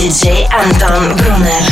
Диджей Антон Брунер.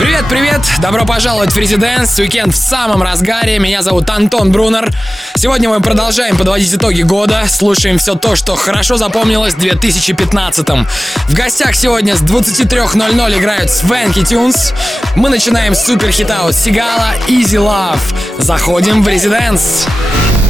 Привет, привет! Добро пожаловать в Residence. Уикенд в самом разгаре. Меня зовут Антон Брунер. Сегодня мы продолжаем подводить итоги года. Слушаем все то, что хорошо запомнилось в 2015 -м. В гостях сегодня с 23.00 играют Swanky Tunes. Мы начинаем с супер хита от Sigala Easy Love. Заходим в Residence.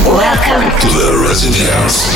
Welcome to the Residence.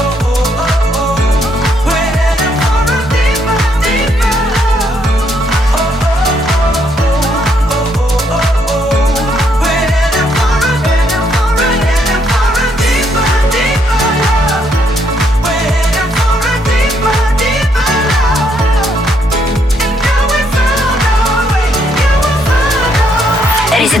Crazy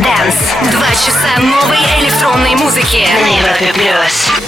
Два часа новой электронной музыки на Европе Плюс.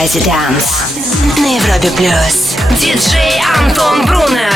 Residence на Европе Плюс. Диджей Антон Брунер.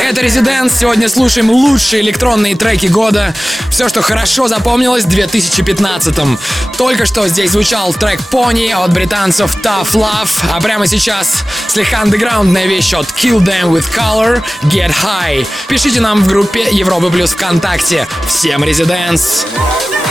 Это Резиденс. Сегодня слушаем лучшие электронные треки года. Все, что хорошо запомнилось в 2015-м. Только что здесь звучал трек Pony от британцев Tough Love. А прямо сейчас слегка андеграундная вещь от Kill Them With Color Get High. Пишите нам в группе Европы Плюс ВКонтакте. Всем Резиденс. Резиденс.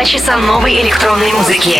Два часа новой электронной музыки.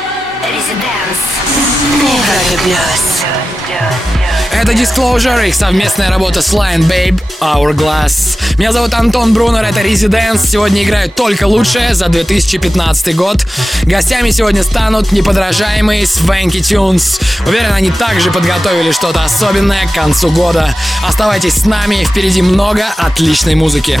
Disclosure, их совместная работа с Lion Babe, Hourglass. Меня зовут Антон Брунер, это Residents. Сегодня играют только лучшее за 2015 год. Гостями сегодня станут неподражаемые Swanky Tunes. Уверен, они также подготовили что-то особенное к концу года. Оставайтесь с нами, впереди много отличной музыки.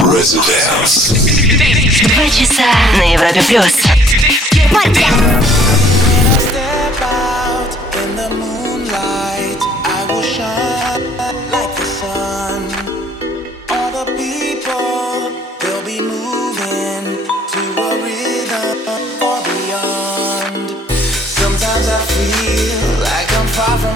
Два часа на Европе плюс.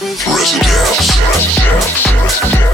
Residence, residence, residence.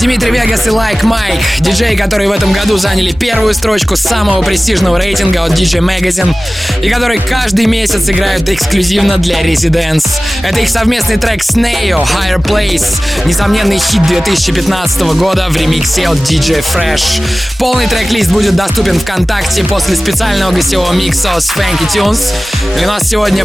Дмитрий Вегас и Лайк like Майк, диджей, которые в этом году заняли первую строчку самого престижного рейтинга от DJ Magazine и которые каждый месяц играют эксклюзивно для Residents. Это их совместный трек с Neo, Higher Place, несомненный хит 2015 года в ремиксе от DJ Fresh. Полный трек-лист будет доступен ВКонтакте после специального гостевого микса с Funky Tunes. И у нас сегодня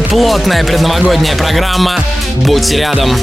плотная предновогодняя программа. Будьте рядом.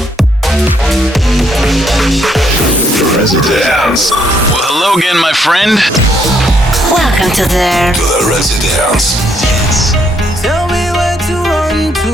Thank you Residence. Well, hello again, my friend. Welcome to the to the residence. Tell me where to run to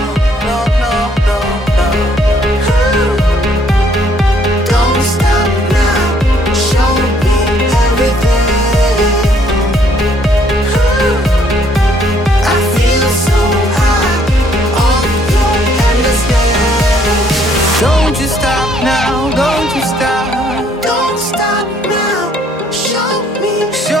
Все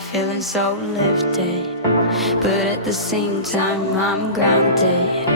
feeling so lifted. But at the same time, I'm grounded.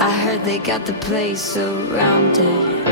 I heard they got the place surrounded.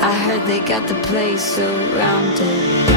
I heard they got the place surrounded.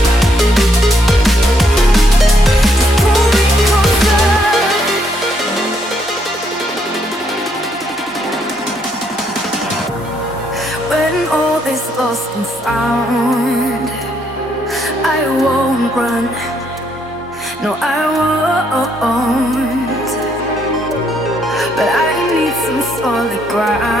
but I need some solid ground.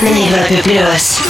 на Европе Плюс.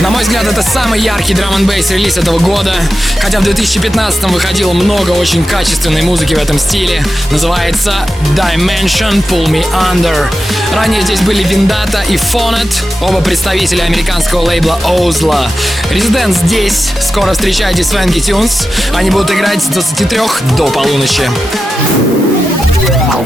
На мой взгляд, это самый яркий драм н бейс релиз этого года. Хотя в 2015 выходило много очень качественной музыки в этом стиле. Называется Dimension Pull Me Under. Ранее здесь были Виндата и Фонет, оба представителя американского лейбла Озла. Резидент здесь. Скоро встречайте Свенки Тюнс. Они будут играть с 23 до полуночи.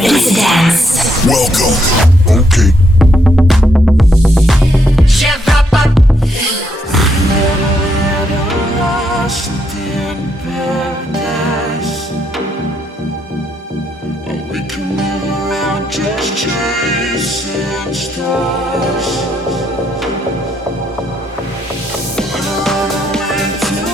Residence. Welcome.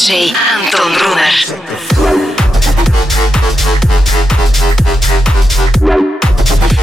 Диджей Антон Брунер.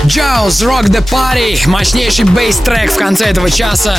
Jaws Rock the Party. Мощнейший бейс-трек в конце этого часа.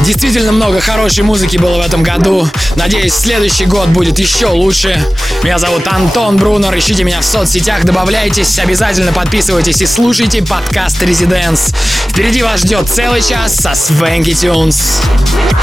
Действительно много хорошей музыки было в этом году. Надеюсь, следующий год будет еще лучше. Меня зовут Антон Брунер. Ищите меня в соцсетях, добавляйтесь, обязательно подписывайтесь и слушайте подкаст Residence. Впереди вас ждет целый час со Swanky Tunes.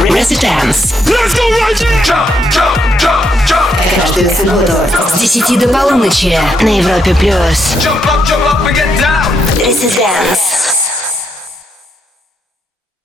Residence. Let's go right there! Jump, jump, jump, jump. Каждую субботу с 10 до полуночи на Европе+. плюс. Jump up, jump